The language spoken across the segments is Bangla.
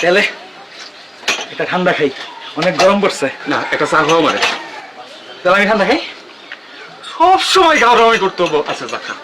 তাহলে একটা ঠান্ডা খাই। অনেক গরম পড়ছে। না একটা চা খাওয়া মানে। তাহলে আমি ঠান্ডা খাই? সব সময় গাওয়ামি করতে হব। আচ্ছা চা খা।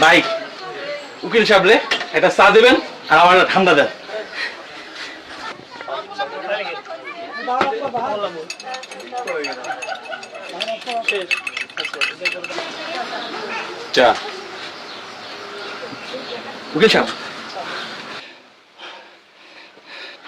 ভাই উকিল সাহেবরে একটা চা দেবেন আর আমার ঠান্ডা দেন। চা। উকিল সাহেব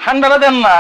ঠান্ডাটা দেন না।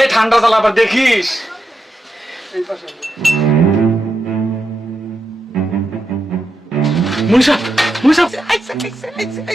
এই ঠান্ডা চালা আবার দেখিস।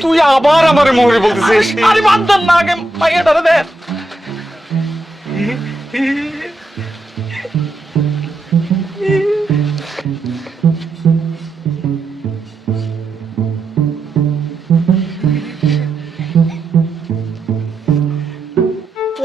তুই আবার আমার মোহরে বলতেছিস। আরে বাদ না, আগে মাইয়াটারে দেন।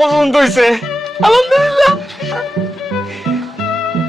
পছন্দ হয়েছে আলহামদুলিল্লাহ।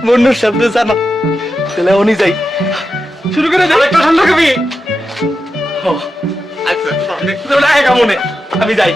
বন্ধুর শব্দ জানা তাহলে উনি যাই। শুরু করে দেন একটা ঠান্ডা ও, আচ্ছা আমি যাই।